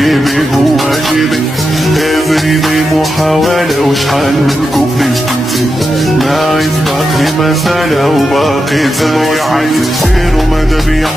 حبيبي هو واجبي افري داي محاولة وشحال من كوبلي جديد نايف باقي مسألة وباقي زي عايز كتير وماذا بيا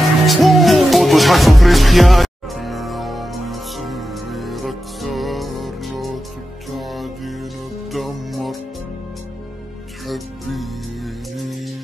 فوت وشحال سفري في حياتي يصير أكثر لو تبتعدي نتدمر تحبيني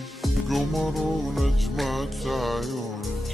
قمر ونجمة عيونك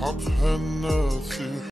حق الناس